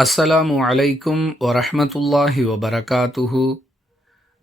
அஸ்ஸலாமு அலைக்கும் வரஹமத்துல்லாஹி வபரகாத்துஹு.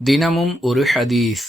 தினமும் ஒரு ஹதீஸ்.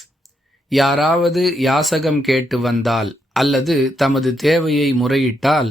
யாராவது யாசகம் கேட்டு வந்தால் அல்லது தமது தேவையை முறையிட்டால்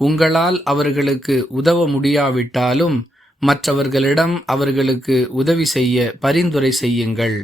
உங்களால் அவர்களுக்கு உதவ முடியாவிட்டாலும் மற்றவர்களிடம் அவர்களுக்கு உதவி செய்ய பரிந்துரை செய்யுங்கள்.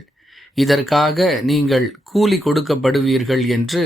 இதற்காக நீங்கள் கூலி கொடுக்கப்படுவீர்கள் என்று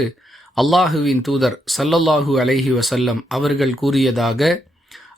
அல்லாஹுவின் தூதர் சல்லல்லாஹு அலைஹி வசல்லம் அவர்கள் கூறியதாக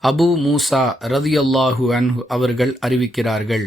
அபு மூசா ரதியல்லாஹு அன்ஹு அவர்கள் அறிவிக்கிறார்கள்.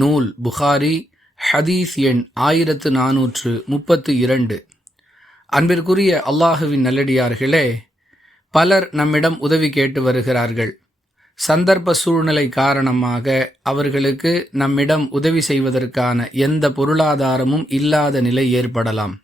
நூல் புகாரி ஹதீஸ் எண் ஆயிரத்து நானூற்று முப்பத்து இரண்டு. அன்பிற்குரிய அல்லாஹுவின் நல்லடியார்களே பலர் நம்மிடம் உதவி கேட்டு வருகிறார்கள். சந்தர்ப்ப சூழ்நிலை காரணமாக அவர்களுக்கு நம்மிடம் உதவி செய்வதற்கான எந்த பொருளாதாரமும் இல்லாத நிலை ஏற்படலாம்.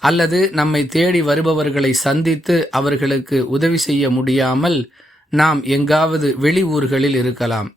அல்லது நம்மை தேடி வருபவர்களை சந்தித்து அவர்களுக்கு உதவி செய்ய முடியாமல் நாம் எங்காவது வெளி ஊர்களில் இருக்கலாம்.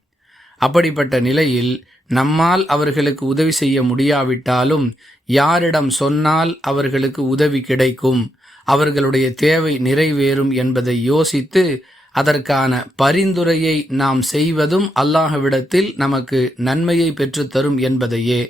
அப்படிப்பட்ட நிலையில் நம்மால் அவர்களுக்கு உதவி செய்ய முடியாவிட்டாலும் யாரிடம் சொன்னால் அவர்களுக்கு உதவி கிடைக்கும். அவர்களுடைய தேவை நிறைவேறும் என்பதை யோசித்து அதற்கான பரிந்துரையை நாம் செய்வதும் அல்லாஹ்விடத்தில் நமக்கு நன்மையை பெற்றுத்தரும் என்பதையே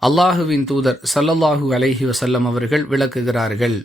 அல்லாஹுவின் தூதர் சல்லல்லாஹு அலஹி வசல்லம் அவர்கள் விளக்குகிறார்கள்.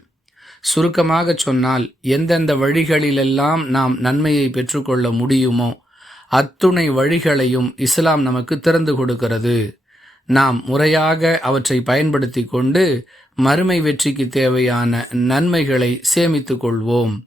சுருக்கமாக சொன்னால் எந்தெந்த வழிகளிலெல்லாம் நாம் நன்மையை பெற்றுக்கொள்ள முடியுமோ அத்துணை வழிகளையும் இஸ்லாம் நமக்கு திறந்து கொடுக்கிறது. நாம் முறையாக அவற்றை பயன்படுத்தி கொண்டு மறுமை வெற்றிக்கு தேவையான நன்மைகளை சேமித்து கொள்வோம்.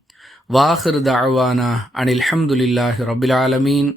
வாஹிர் தாழ்வானா அனில் அஹமதுல்லாஹி ரபில் ஆலமீன்.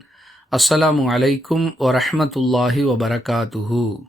அஸ்ஸலாமு அலைக்கும் வரஹமத்துல்லாஹி வபரகாத்துஹூ.